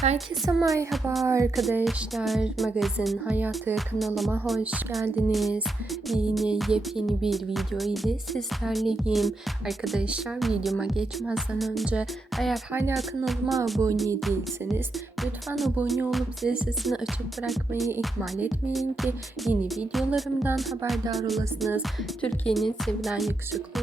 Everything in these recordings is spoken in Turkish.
Herkese merhaba arkadaşlar. Magazin Hayatı kanalıma hoş geldiniz. Yine yepyeni bir video ile sizlerleyim. Arkadaşlar videoma geçmezden önce eğer hala kanalıma abone değilseniz lütfen abone olup zil sesini açık bırakmayı ihmal etmeyin ki yeni videolarımdan haberdar olasınız. Türkiye'nin sevilen yakışıklı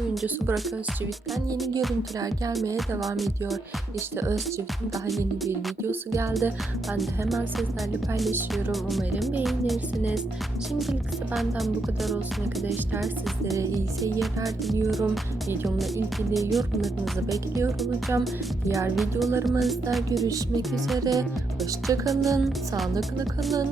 oyuncusu Burak Özçivit'ten yeni görüntüler gelmeye devam ediyor. İşte Özçivit'in daha yeni bir videosu geldi. Ben de hemen sizlerle paylaşıyorum. Umarım beğenirsiniz. Şimdilik ise benden bu kadar olsun arkadaşlar. Sizlere iyi seyirler diliyorum. Videomla ilgili yorumlarınızı bekliyor olacağım. Diğer videolarımızda görüşmek üzere. Hoşçakalın, sağlıklı kalın,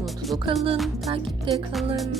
mutlu kalın, takipte kalın.